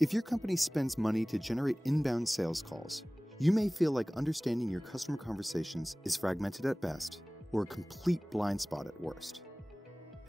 If your company spends money to generate inbound sales calls, you may feel like understanding your customer conversations is fragmented at best or a complete blind spot at worst.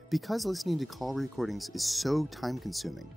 Because listening to call recordings is so time consuming,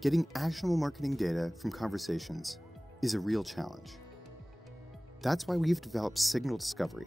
getting actionable marketing data from conversations is a real challenge. That's why we've developed Signal Discovery,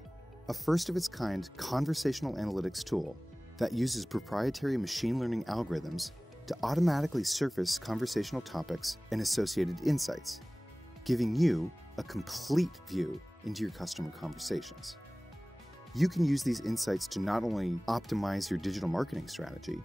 a first of its kind conversational analytics tool that uses proprietary machine learning algorithms to automatically surface conversational topics and associated insights, giving you a complete view into your customer conversations. You can use these insights to not only optimize your digital marketing strategy,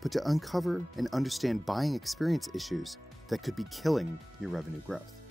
but to uncover and understand buying experience issues that could be killing your revenue growth.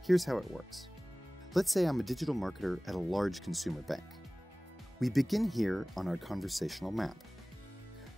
Here's how it works. Let's say I'm a digital marketer at a large consumer bank. We begin here on our conversational map.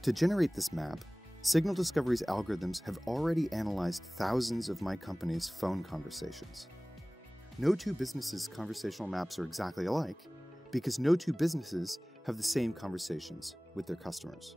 To generate this map, Signal Discovery's algorithms have already analyzed thousands of my company's phone conversations. No two businesses' conversational maps are exactly alike because no two businesses have the same conversations with their customers.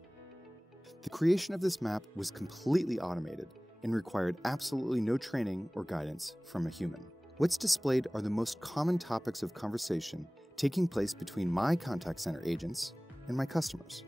The creation of this map was completely automated and required absolutely no training or guidance from a human. What's displayed are the most common topics of conversation taking place between my contact center agents and my customers,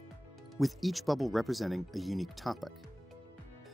with each bubble representing a unique topic.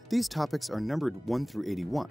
These topics are numbered 1 through 81.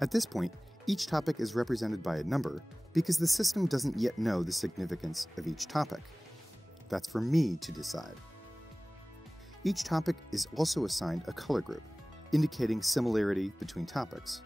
At this point, each topic is represented by a number because the system doesn't yet know the significance of each topic. That's for me to decide. Each topic is also assigned a color group, indicating similarity between topics.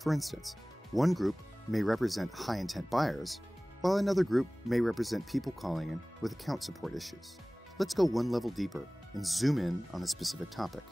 For instance, one group may represent high intent buyers, while another group may represent people calling in with account support issues. Let's go one level deeper and zoom in on a specific topic.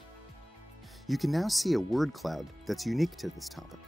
You can now see a word cloud that's unique to this topic.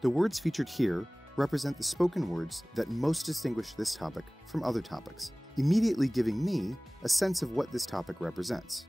The words featured here represent the spoken words that most distinguish this topic from other topics, immediately giving me a sense of what this topic represents.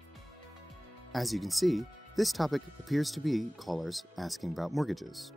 As you can see, this topic appears to be callers asking about mortgages.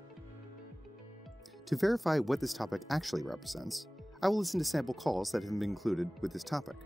To verify what this topic actually represents, I will listen to sample calls that have been included with this topic.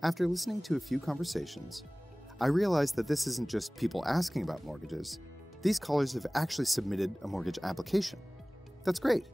After listening to a few conversations, I realized that this isn't just people asking about mortgages, these callers have actually submitted a mortgage application. That's great.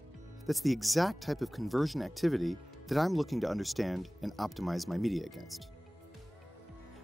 That's the exact type of conversion activity that I'm looking to understand and optimize my media against.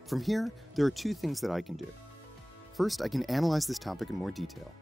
From here, there are two things that I can do. First, I can analyze this topic in more detail.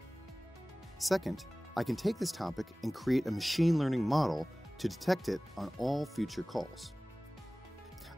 Second, I can take this topic and create a machine learning model to detect it on all future calls.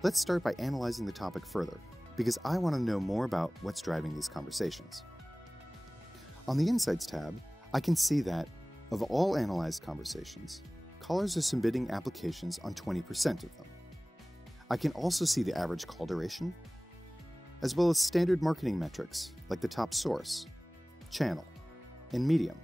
Let's start by analyzing the topic further, because I want to know more about what's driving these conversations. On the Insights tab, I can see that, of all analyzed conversations, callers are submitting applications on 20% of them. I can also see the average call duration, as well as standard marketing metrics like the top source, channel, and medium,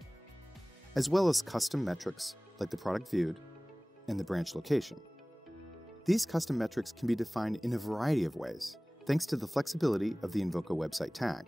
as well as custom metrics like the product viewed and the branch location. These custom metrics can be defined in a variety of ways, thanks to the flexibility of the Invoca website tag.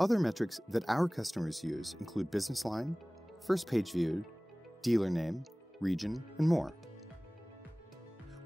Other metrics that our customers use include business line, first page viewed, dealer name, region, and more.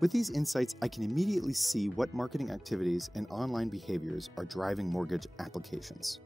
With these insights, I can immediately see what marketing activities and online behaviors are driving mortgage applications.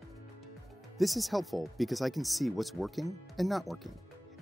This is helpful because I can see what's working and not working,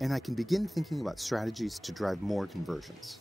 and I can begin thinking about strategies to drive more conversions.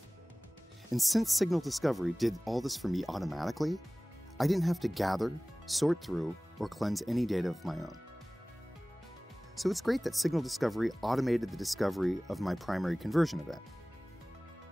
And since Signal Discovery did all this for me automatically, I didn't have to gather, sort through, or cleanse any data of my own. So it's great that Signal Discovery automated the discovery of my primary conversion event.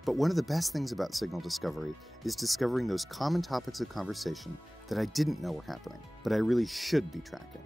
But one of the best things about Signal Discovery is discovering those common topics of conversation that I didn't know were happening, but I really should be tracking.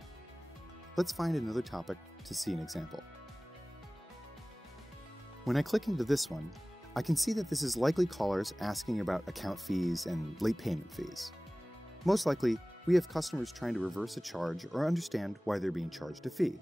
Let's find another topic to see an example. When I click into this one, I can see that this is likely callers asking about account fees and late payment fees. Most likely, we have customers trying to reverse a charge or understand why they're being charged a fee.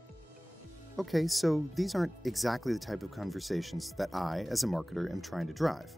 Okay, so these aren't exactly the type of conversations that I, as a marketer, am trying to drive.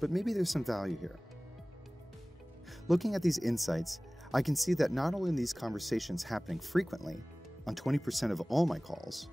But maybe there's some value here. Looking at these insights, I can see that not only are these conversations happening frequently, on 20% of all my calls,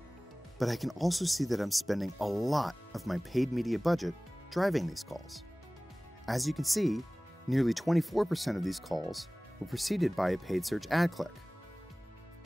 but I can also see that I'm spending a lot of my paid media budget driving these calls. As you can see, nearly 24% of these calls were preceded by a paid search ad click.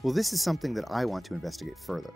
Well, this is something that I want to investigate further.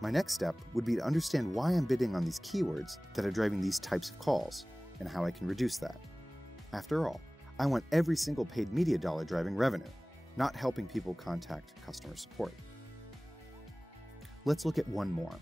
My next step would be to understand why I'm bidding on these keywords that are driving these types of calls and how I can reduce that. After all, I want every single paid media dollar driving revenue, not helping people contact customer support. Let's look at one more.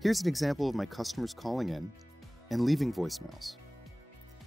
Here's an example of my customers calling in and leaving voicemails.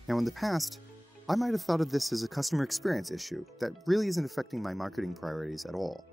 Now, in the past, I might have thought of this as a customer experience issue that really isn't affecting my marketing priorities at all.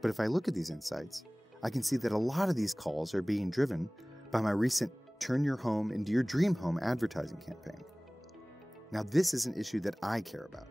But if I look at these insights, I can see that a lot of these calls are being driven by my recent Turn Your Home into Your Dream Home advertising campaign. Now, this is an issue that I care about.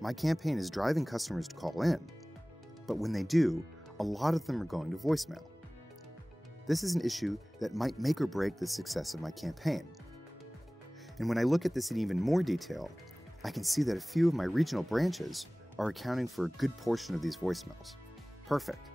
My campaign is driving customers to call in, but when they do, a lot of them are going to voicemail. This is an issue that might make or break the success of my campaign. And when I look at this in even more detail, I can see that a few of my regional branches are accounting for a good portion of these voicemails. Perfect.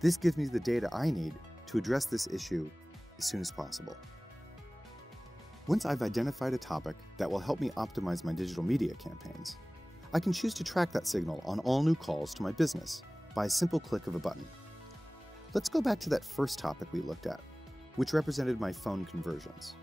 This gives me the data I need to address this issue as soon as possible. Once I've identified a topic that will help me optimize my digital media campaigns, I can choose to track that signal on all new calls to my business by a simple click of a button. Let's go back to that first topic we looked at, which represented my phone conversions.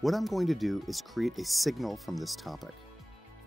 What I'm going to do is create a signal from this topic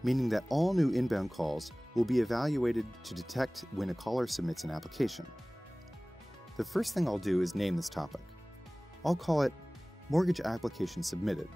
meaning that all new inbound calls will be evaluated to detect when a caller submits an application. The first thing I'll do is name this topic. I'll call it Mortgage Application Submitted.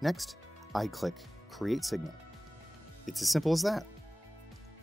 Next, I click Create Signal. It's as simple as that.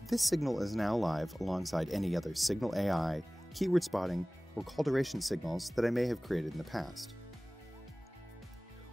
This signal is now live alongside any other Signal AI, keyword spotting, or call duration signals that I may have created in the past.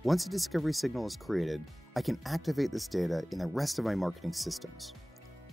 Once a discovery signal is created, I can activate this data in the rest of my marketing systems.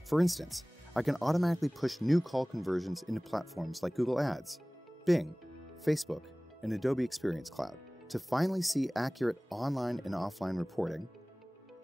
For instance, I can automatically push new call conversions into platforms like Google Ads, Bing, Facebook, and Adobe Experience Cloud to finally see accurate online and offline reporting,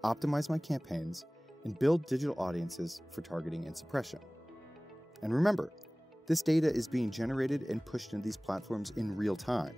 optimize my campaigns, and build digital audiences for targeting and suppression. And remember, this data is being generated and pushed into these platforms in real time.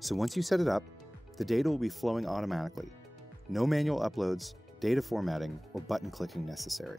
So once you set it up, the data will be flowing automatically, no manual uploads, data formatting, or button clicking necessary.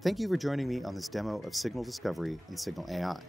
Thank you for joining me on this demo of Signal Discovery and Signal AI.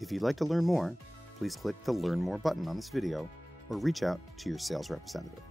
If you'd like to learn more, please click the Learn More button on this video or reach out to your sales representative.